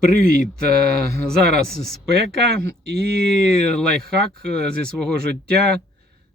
Привіт! Е, Зараз спека і лайфхак е, зі свого життя.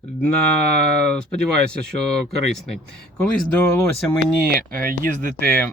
На... Сподіваюся, що корисний. Колись довелося мені е, їздити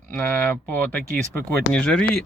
по такій спекотній жарі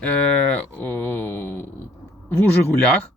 в Ужигулях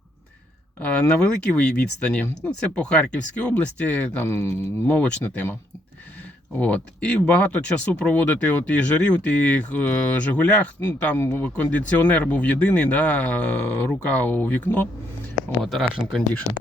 на великій відстані. Ну, це по Харківській області, там молочна тема. От. І багато часу проводити у тій жарі, у тих е, Жигулях. Ну, там кондиціонер був єдиний, да, рука у вікно. От, Russian Condition.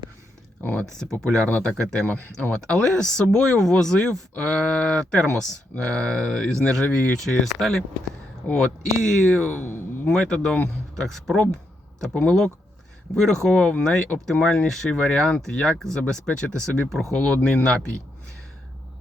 От, це популярна така тема. От. Але з собою возив е, термос е, із нержавіючої сталі. От. І методом так, спроб та помилок вирахував найоптимальніший варіант, як забезпечити собі прохолодний напій.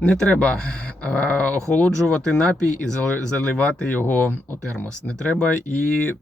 Не треба е, охолоджувати напій і заливати його у термос. Не треба і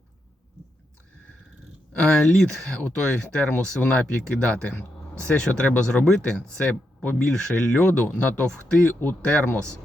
е, лід у той термос у напій кидати. Все, що треба зробити, це побільше льоду натовхти у термос.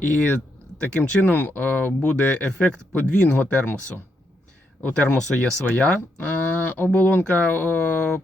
І таким чином е, буде ефект подвійного термосу. У термосу є своя оболонка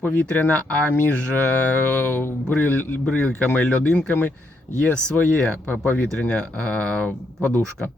повітряна, а між е, бриль, брильками льодинками є своє повітряна е, подушка,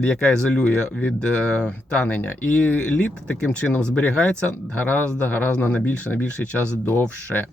яка ізолює від е, танення. І лід таким чином зберігається гаразд, гаразд на більше, на більший час довше.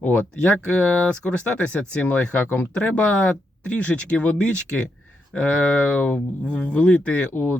От. Як е, скористатися цим лайфхаком? Треба трішечки водички влити у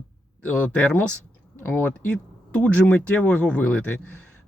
термос. От, і тут же миттєво його вилити.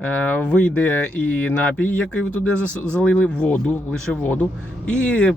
Е, вийде і напій, який ви туди залили, воду, лише воду, і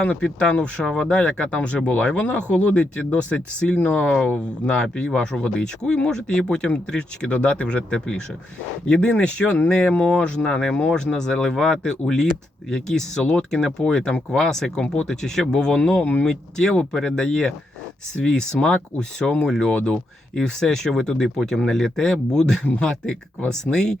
підтанувша вода, яка там вже була. І вона охолодить досить сильно напій, вашу водичку, і можете її потім трішечки додати вже тепліше. Єдине, що не можна, не можна заливати у лід якісь солодкі напої, там кваси, компоти чи що, бо воно миттєво передає свій смак усьому льоду. І все, що ви туди потім наліте, буде мати квасний,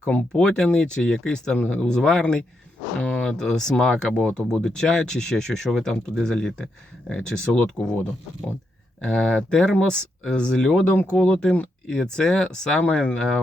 компотяний чи якийсь там узварний от, смак, або то буде чай, чи ще що, що ви там туди заліте, е, чи солодку воду. От. Е, Термос з льодом колотим, і це саме е,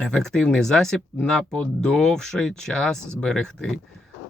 ефективний засіб на подовший час зберегти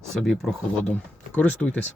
собі прохолоду. Користуйтесь.